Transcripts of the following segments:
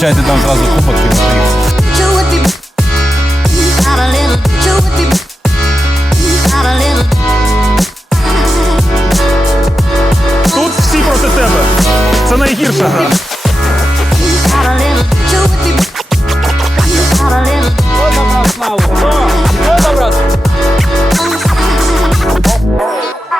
Would be out a little. Тут всі проти тебе. Це найгірша гра.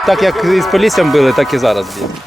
Так як із Поліссям били, так і зараз б'ємо.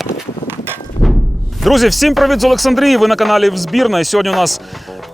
Друзі, всім привіт з Олександрії. Ви на каналі Збірна. І сьогодні у нас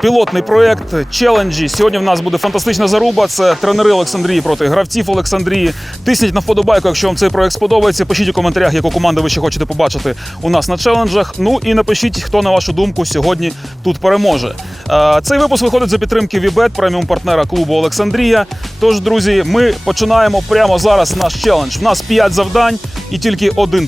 пілотний проєкт челенджі. Сьогодні в нас буде фантастична заруба. Це тренери Олександрії проти гравців Олександрії. Тисніть на вподобайку, якщо вам цей проєкт сподобається. Пишіть у коментарях, яку команду ви ще хочете побачити у нас на челенджах. Ну і напишіть, хто на вашу думку сьогодні тут переможе. Е, Цей випуск виходить за підтримки Вібет, преміум партнера клубу Олександрія. Тож, друзі, ми починаємо прямо зараз наш челендж. В нас 5 завдань і тільки один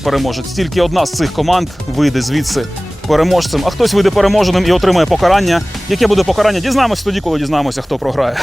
переможець. Тільки одна з цих команд вийде звідси переможцем, а хтось вийде переможеним і отримає покарання. Яке буде покарання? Дізнаємося тоді, коли дізнаємося, хто програє.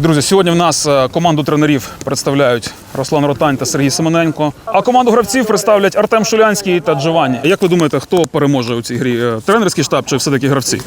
Друзі, сьогодні в нас е, команду тренерів представляють Руслан Ротань та Сергій Семененко. А команду гравців представлять Артем Шулянський та Джованні. Як ви думаєте, хто переможе у цій грі? Е, Тренерський штаб чи все-таки гравці?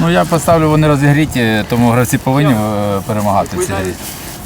Ну я поставлю, вони розігріті, тому гравці повинні е, перемагати в цій грі.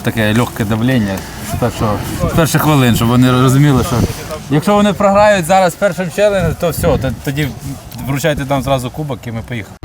Таке легке давлення. З перших хвилин, щоб вони розуміли, що якщо вони програють зараз першим челенджем, то все, тоді вручайте там зразу кубок і ми поїхали.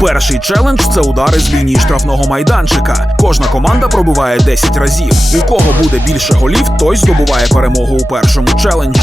Перший челендж це удари з лінії штрафного майданчика. Кожна команда пробиває 10 разів. У кого буде більше голів, той здобуває перемогу у першому челенджі.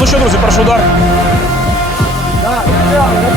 Ну що, друзі, перший удар.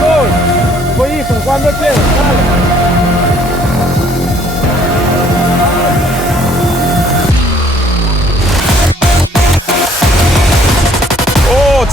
О,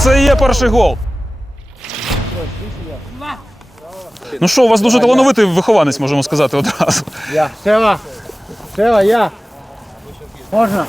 це і є перший гол. Ну що, у вас дуже талановитий вихованець, можемо сказати одразу. Я. Сева. Сева, я. Можна?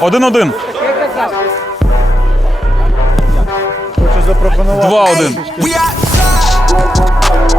Один-один. Хочу запропонувати. Два-один.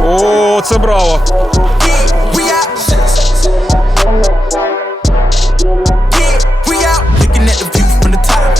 О, це браво. Top.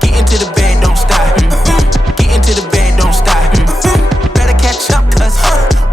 Get into the band, don't stop. Get into the band, don't stop. Better catch up, cause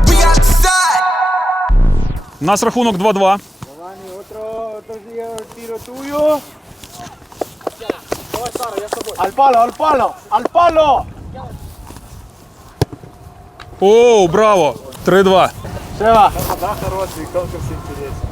we outside. Нас рахунок 2-2. Giovanni, otro, otro tiro tuyo. Al palo, al palo, al palo. О, браво! 3-2. Сева. Да, хороший, конкурс интересный.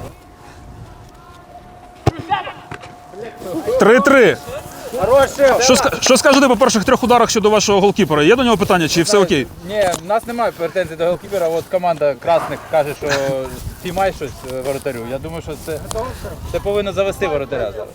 3-3. Що, ска- що скажете по перших трьох ударах щодо вашого голкіпера? Є до нього питання, чи все окей? Ні, в нас немає претензій до голкіпера, от команда красних каже, що піймай щось е, воротарю. Я думаю, що це, це повинно завести воротаря зараз.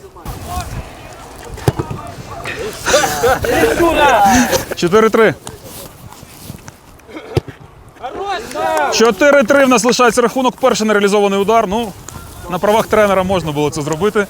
4-3. 4-3 в нас лишається рахунок. Перший нереалізований удар. Ну, на правах тренера можна було це зробити.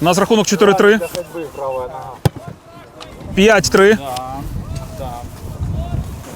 У нас рахунок 4-3. 5-3.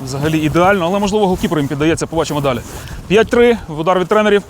Взагалі ідеально, але можливо голкіпер їм піддається, побачимо далі. 5-3, удар від тренерів.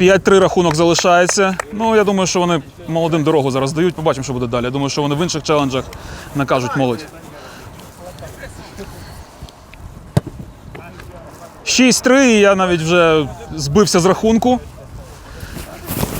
5-3 рахунок залишається. Ну, я думаю, що вони молодим дорогу зараз дають. Побачимо, що буде далі. Я думаю, що вони в інших челенджах накажуть молодь. 6-3, і я навіть вже збився з рахунку.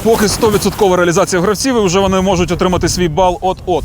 Поки 100% реалізація гравців, і вже вони можуть отримати свій бал от-от.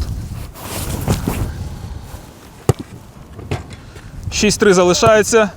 6-3 залишається.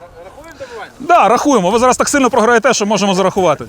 Рахуємо Так, да, рахуємо. Ви зараз так сильно програєте, що можемо зарахувати.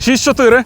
6-4.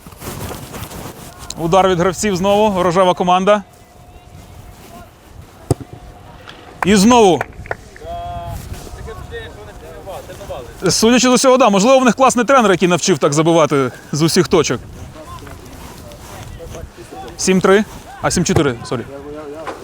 Удар від гравців знову. Рожева команда. І знову. Судячи з усього, да, можливо, в них класний тренер, який навчив так забивати з усіх точок. 7-3. А, 7-4, сорі.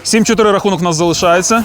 7-4 рахунок у нас залишається.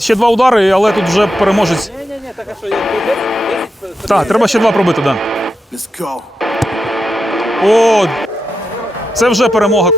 Ще два удари, але тут вже переможець. Так, треба ще два пробити, да. Let's go. О, це вже перемога.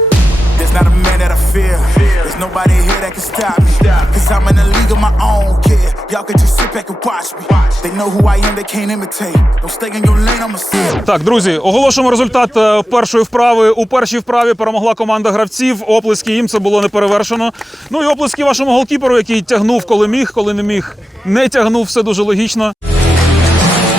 Not a man that I fear. There's nobody here that can stop me. Cause I'm in a league of my own, kid. Y'all can just sit back and watch me. They know who I am, they can't imitate. Don't stay in your lane, I'ma see. Так, друзі, оголошуємо результат е, першої вправи. У першій вправі перемогла команда гравців. Оплески їм це було неперевершено. Ну і оплески вашому голкіперу, який тягнув, коли міг, коли не міг, не тягнув. Все дуже логічно.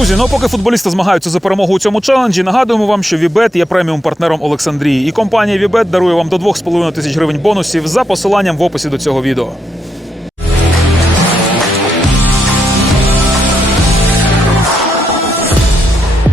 Друзі, ну поки футболісти змагаються за перемогу у цьому челенджі, нагадуємо вам, що Вібет є преміум партнером Олександрії. І компанія Вібет дарує вам до 2,5 тисяч гривень бонусів за посиланням в описі до цього відео.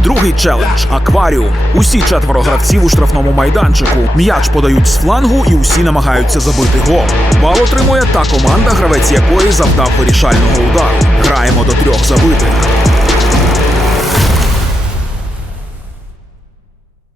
Другий челендж акваріум. Усі четверо гравців у штрафному майданчику. М'яч подають з флангу і усі намагаються забити гол. Бал отримує та команда, гравець якої завдав вирішального удару. Граємо до трьох забитих.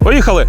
Поїхали!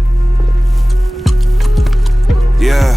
Yeah.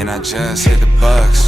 And I just hit the bucks.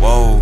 Whoa.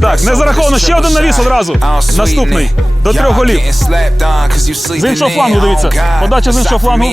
Так, не зараховано. Ще один навіс одразу. Наступний. До трьох голів. З іншого флангу, дивіться. Подача з іншого флангу.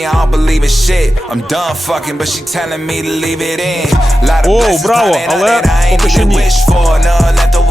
Оу, браво, але поки що ні.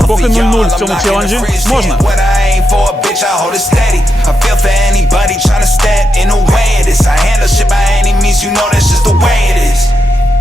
Поки 0-0 в цьому челенджі. Можна.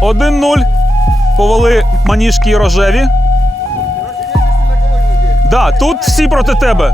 1-0. Повели маніжки і рожеві. Да, тут всі проти тебе.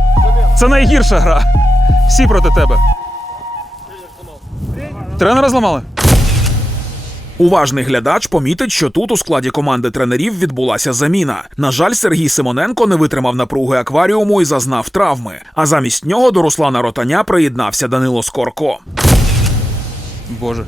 Це найгірша гра. Всі проти тебе. Тренера зламали? Уважний глядач помітить, що тут у складі команди тренерів відбулася заміна. На жаль, Сергій Симоненко не витримав напруги акваріуму і зазнав травми. А замість нього до Руслана Ротаня приєднався Данило Скорко. Боже.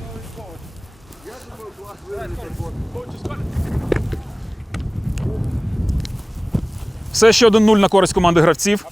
Все ще 1-0 на користь команди гравців.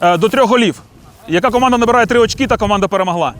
Е, До трьох голів. Яка команда набирає три очки, та команда перемогла.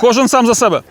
Кожен сам за себе.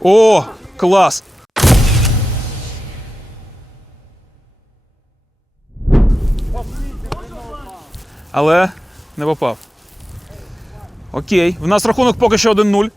О, клас! але не попав. Окей, в нас рахунок поки що 1-0.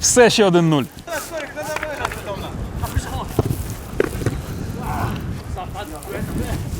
Все ще 1-0.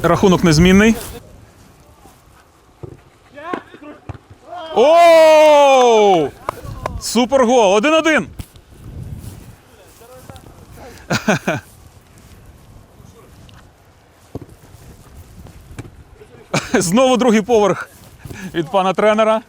Рахунок незмінний. Оу! Супер гол! 1-1. Знову другий поверх від пана тренера.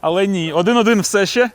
Але ні, один-один все ще.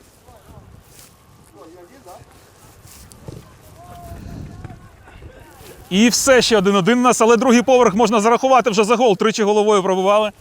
І все ще один-один у нас, але другий поверх можна зарахувати вже за гол. Тричі головою пробивали.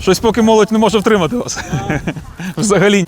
Щось поки молодь не може втримати вас. Взагалі.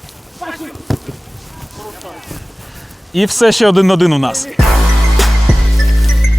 І все ще один-один у нас.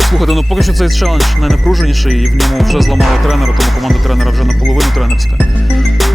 Слухайте, ну поки що цей челендж найнапруженіший, і в ньому вже зламали тренера, тому команда тренера вже наполовину тренерська.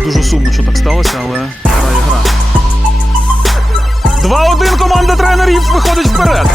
Дуже сумно, що так сталося, але гра є гра. 2-1 команда тренерів виходить вперед.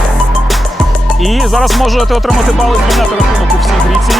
І зараз можете отримати бали зміняти рахунок у всій гріці.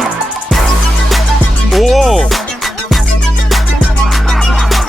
О!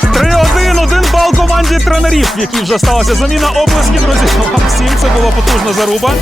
3-1, один бал команді тренерів, в вже сталася заміна області. друзі. Всім це була потужна заруба.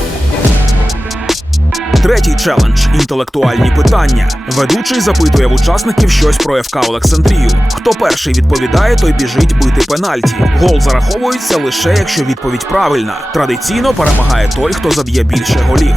Третій челендж інтелектуальні питання. Ведучий запитує в учасників щось про ФК Олександрію. Хто перший відповідає, той біжить бити пенальті. Гол зараховується лише якщо відповідь правильна. Традиційно перемагає той, хто заб'є більше голів.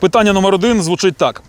Питання номер один звучить так: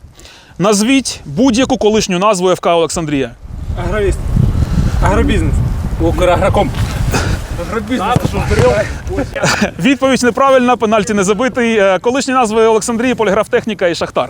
назвіть будь-яку колишню назву ФК Олександрія. Агровіст. Агробізнес. Украграком. Відповідь неправильна, пенальті не забитий. Е, Колишні назви Олександрії, поліграфтехніка і Шахтар.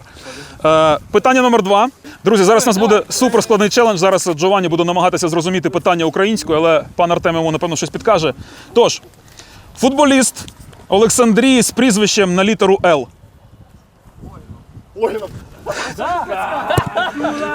Е, Питання номер два. Друзі, зараз у нас буде суперскладний челендж. Зараз Джованні буде намагатися зрозуміти питання українською, але пан Артем йому, напевно, щось підкаже. Тож, футболіст Олександрії з прізвищем на літеру Л.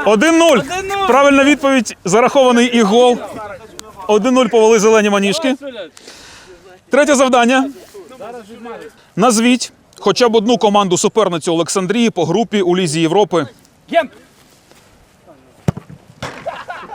1-0. Правильна відповідь. Зарахований і гол. 1-0 повели зелені маніжки. Третє завдання. Назвіть хоча б одну команду суперницю Олександрії по групі у Лізі Європи.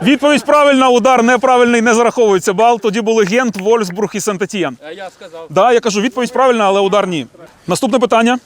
Відповідь правильна, удар неправильний, не зараховується бал. Тоді були Гент, Вольсбург і Сент-Етієн. А я сказав. Да, я кажу, відповідь правильна, але удар ні. Наступне питання.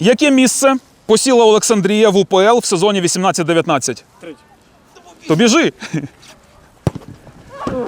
Яке місце посіла Олександрія в УПЛ в сезоні 18-19? То біжи.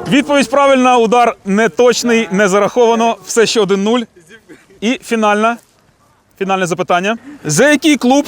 Відповідь правильна, удар неточний, не зараховано. Все ще 1-0. І фінальна. Фінальне запитання. За який клуб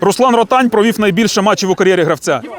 Руслан Ротань провів найбільше матчів у кар'єрі гравця?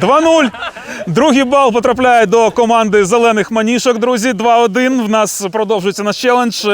2-0. Другий бал потрапляє до команди зелених манішок, друзі. 2-1. В нас продовжується наш челендж.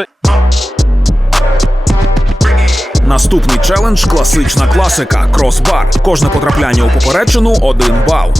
Наступний челендж класична класика кросбар. Кожне потрапляння у поперечину один бал.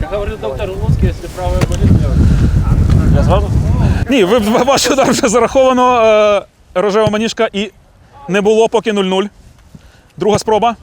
Как доктор Луцкий, если правая. Я сразу? Ні, ви ваш удар вже зараховано. Е, рожева маніжка і не було поки 0-0. Друга спроба.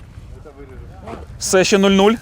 Все ще 0-0.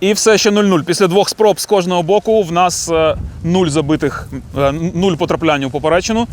І все ще 0-0. Після двох спроб з кожного боку в нас е, нуль забитих, е, нуль потраплянь у поперечину.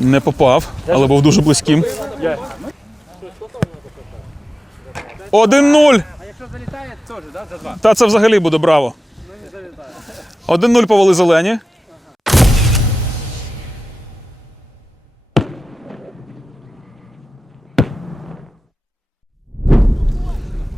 Не попав, але був дуже близьким. 1-0. Якщо залітає, теж, да, за два. Та це взагалі буде браво. 1-0 повели зелені.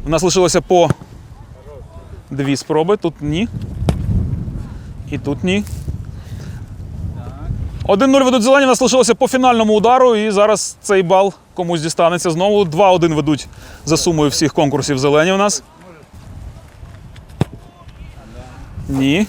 У нас лишилося по дві спроби. Тут ні. І тут ні. 1-0 ведуть зелені. У нас лишилося по фінальному удару. І зараз цей бал комусь дістанеться знову. 2-1 ведуть за сумою всіх конкурсів зелені у нас. Ні.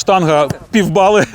Штанга півбали.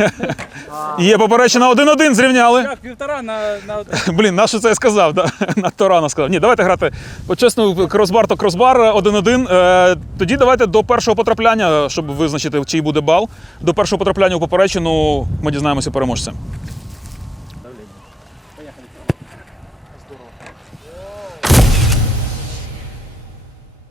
Є поперечина 1-1, зрівняли. Так, півтора на, на Блін, на що це я сказав? Да? Надто рано сказав. Ні, давайте грати почесно кросбар то кросбар 1-1. Е, тоді давайте до першого потрапляння, щоб визначити, чий буде бал. До першого потрапляння у поперечину ми дізнаємося переможця.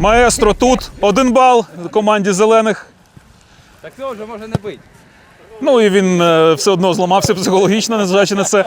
Маестро тут один бал команді зелених. Так цього вже може не бити. Ну і він е, все одно зламався психологічно, незважаючи на це.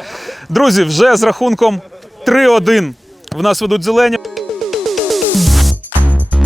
Друзі, вже з рахунком 3-1 в нас ведуть зелені.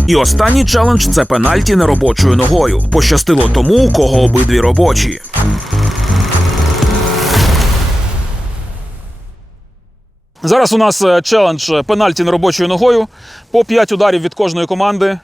І останній челендж це пенальті неробочою ногою. Пощастило тому, у кого обидві робочі. Зараз у нас е, челендж е, пенальті неробочою ногою. По 5 ударів від кожної команди.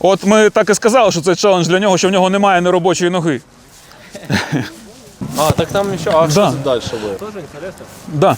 От ми так і сказали, що це челендж для нього, що в нього немає неробочої ноги. А, так там еще, а Да. что дальше будет? Тоже интересно. Да.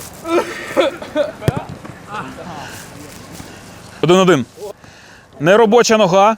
Один-один. Неробоча нога.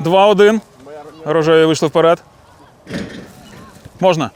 Два-один. Рожеві вийшли вперед. Можна.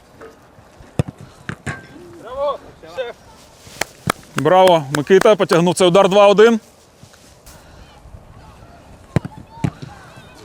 Браво, Микита потягнув цей удар 2-1.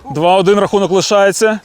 2-1 рахунок лишається.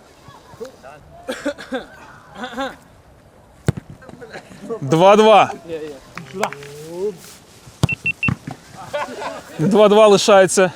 2-2. 2-2 лишається.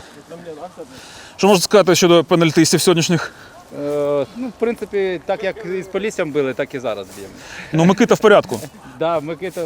Що можна сказати щодо пенальтистів сьогоднішніх? Е, ну, в принципі, так як і з Поліссям били, так і зараз б'ємо. Ну, Микита в порядку. Да, Микита,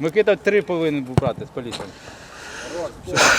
Микита три повинен був брати з Поліссям.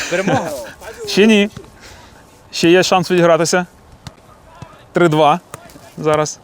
Перемога? Ще ні. Ще є шанс відігратися. 3-2 зараз.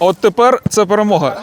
От тепер це перемога.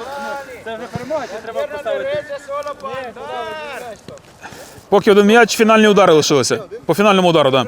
Поки один м'яч, фінальні удари лишилися. По фінальному удару, так.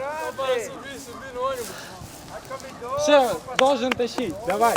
Все, должен тащить, давай.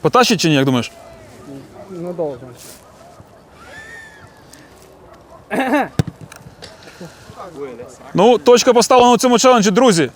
Потащить чи ні, як думаєш? Ну, должен. Ну, точка поставлена у цьому челенджі, друзі.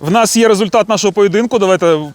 В нас є результат нашого поєдинку. Давайте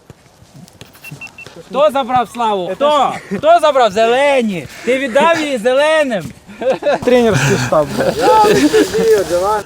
Хто забрав славу? Хто? Хто забрав? Зелені! Ти віддав її зеленим! Тренерський штаб.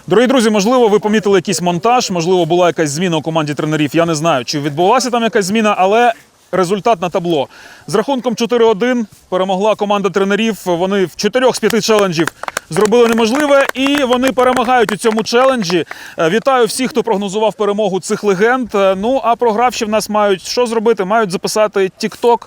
Дорогі друзі, можливо, ви помітили якийсь монтаж, можливо, була якась зміна у команді тренерів. Я не знаю, чи відбулася там якась зміна, але результат на табло. З рахунком 4-1 перемогла команда тренерів. Вони в 4 з 5 челенджів зробили неможливе, і вони перемагають у цьому челенджі. Е, Вітаю всіх, хто прогнозував перемогу цих легенд. Е, Ну а програвші в нас мають що зробити? Мають записати TikTok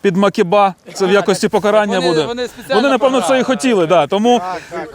під Макіба. Це в якості покарання Вони- буде. вони Вони, напевно, це і хотіли. Да. Тому Я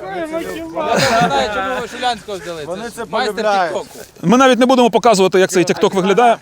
знаю, чому ви Шулянського взяли. Вони це майстер тіктоку. Ми навіть не будемо показувати, як цей TikTok виглядає.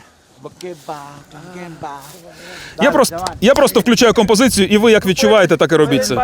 Я просто, я просто включаю композицію, і ви як відчуваєте, так і робіть це.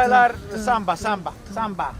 Самба, самба, самба,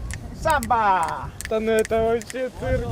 самба. Та ну это вообще цирк.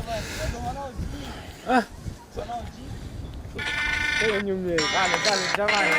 А? Я не умею. Дали, дали, давай.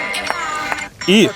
І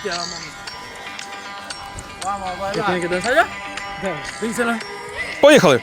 поїхали.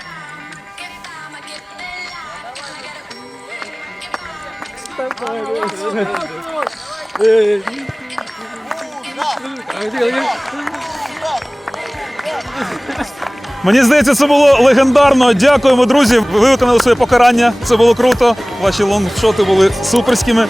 Мені здається, це було легендарно. Дякуємо, друзі. Ви виконали своє покарання. Це було круто. Ваші лонгшоти були суперськими.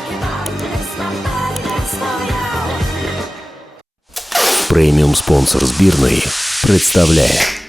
Преміум спонсор збірної представляє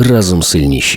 Разом сильніші.